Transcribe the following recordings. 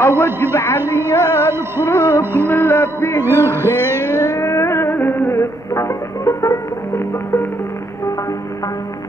أوجب عليا نصرف من لا فيه الخير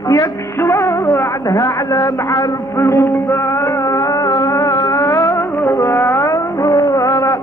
يكشر عنها على معرف الغدار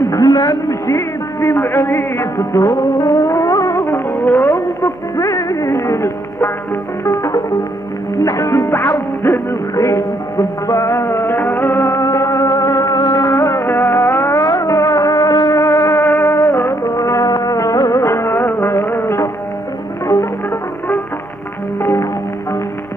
زمان مشيت في معرفتهم بالطير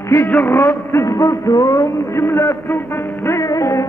كي جربت تقبضهم جملة بالصير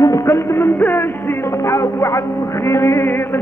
وبقلب من داشي نحاو عن الخيرين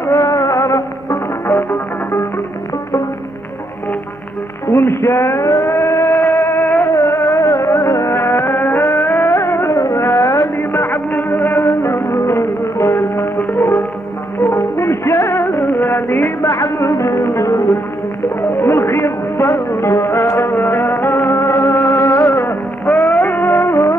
الشارع ومشالي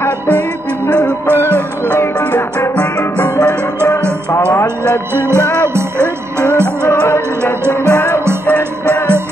حبيبي من الفريق يا حبيبي طال الدماء طال الدماء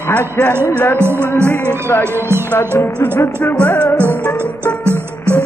حسن لك واللي خايف ما دمت في الدماء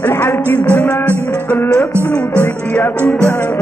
الحال في الزمان يتقلب نوصيك يا فلان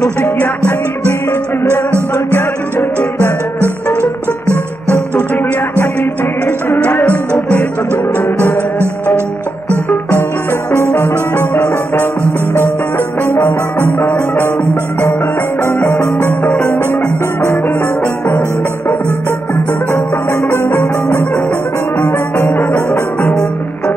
نوصيك يا حبيبي سلام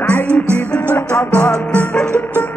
عايش في الحضار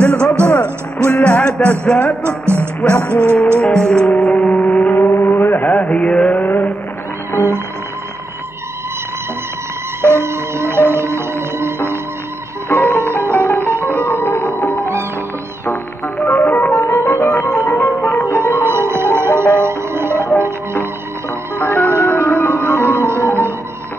للغدر كل هذا سابق وعقول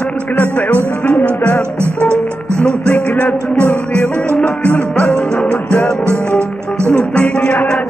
زرك لا تعود بالنداب نوصيك لا تمري رسمك للفرد والشاب نوصيك يا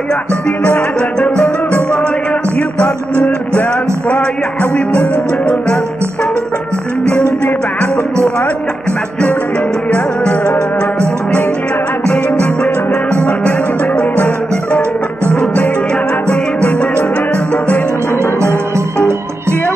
بين العباد قبر طايح يصاب اللسان طايح ويموت الناس اللي نزيد عقله راجح مع شوكية يا بالله ما كان يا حبيبي يا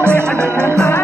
ويحمل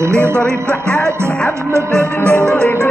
اللي ظريف حاج محمد بن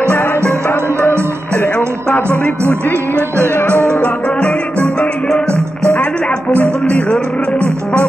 فوجية العنطة ضري فوجية على العفو يظل يغرد وصفا